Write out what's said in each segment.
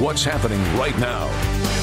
What's happening right now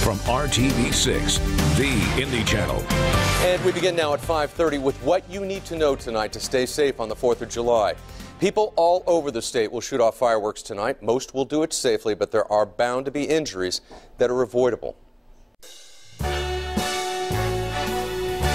from RTV6, the Indy Channel. And we begin now at 5:30 with what you need to know tonight to stay safe on the 4th of July. People all over the state will shoot off fireworks tonight. Most will do it safely, but there are bound to be injuries that are avoidable.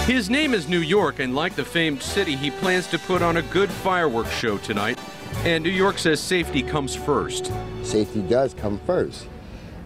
His name is New York, and like the famed city, he plans to put on a good fireworks show tonight. And New York says safety comes first. Safety does come first.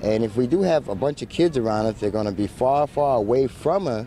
And if we do have a bunch of kids around us, they're going to be far, far away from us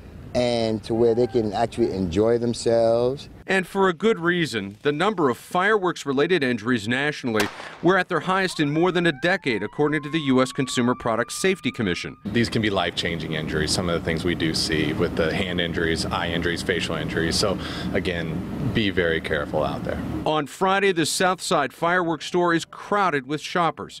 and to where they can actually enjoy themselves. And for a good reason. The number of fireworks related injuries nationally were at their highest in more than a decade, according to the U.S. Consumer Product Safety Commission. These can be life changing injuries, some of the things we do see with the hand injuries, eye injuries, facial injuries. So, again, be very careful out there. On Friday, the Southside Fireworks store is crowded with shoppers.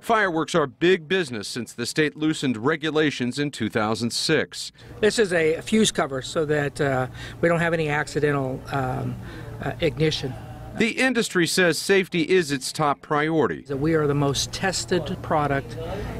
Fireworks are big business since the state loosened regulations in 2006. This is a fuse cover so that uh, we don't have any accidental um, uh, ignition. The industry says safety is its top priority. We are the most tested product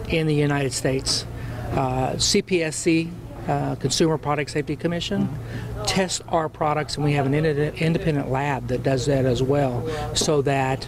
in the United States. Uh, CPSC, uh, Consumer Product Safety Commission, tests our products, and we have an independent lab that does that as well, so that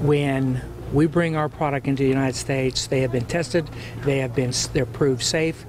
when we bring our product into the United States. They have been tested. They have been they're proved safe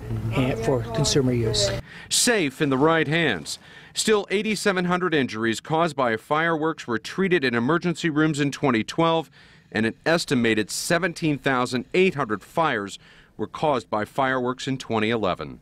for consumer use. Safe in the right hands. Still, 8,700 injuries caused by fireworks were treated in emergency rooms in 2012, and an estimated 17,800 fires were caused by fireworks in 2011.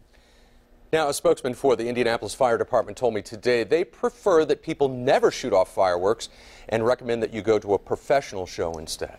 Now, a spokesman for the Indianapolis Fire Department told me today they prefer that people never shoot off fireworks and recommend that you go to a professional show instead.